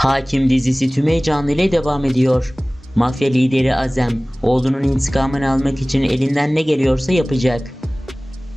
Hakim dizisi tüm heyecanıyla devam ediyor. Mafya lideri Azem, oğlunun intikamını almak için elinden ne geliyorsa yapacak.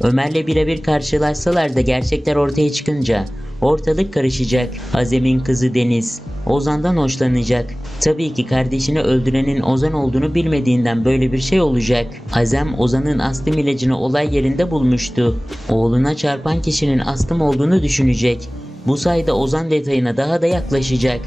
Ömer'le birebir karşılaşsalar da gerçekler ortaya çıkınca ortalık karışacak. Azem'in kızı Deniz, Ozan'dan hoşlanacak. Tabii ki kardeşini öldürenin Ozan olduğunu bilmediğinden böyle bir şey olacak. Azem Ozan'ın astım ilacını olay yerinde bulmuştu. Oğluna çarpan kişinin astım olduğunu düşünecek. Bu sayede Ozan detayına daha da yaklaşacak.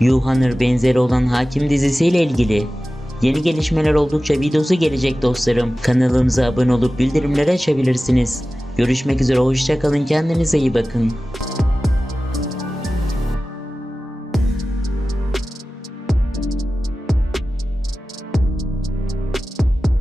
Yuhanır benzeri olan Hakim dizisiyle ilgili yeni gelişmeler oldukça videosu gelecek dostlarım. Kanalımıza abone olup bildirimleri açabilirsiniz. Görüşmek üzere hoşçakalın kendinize iyi bakın.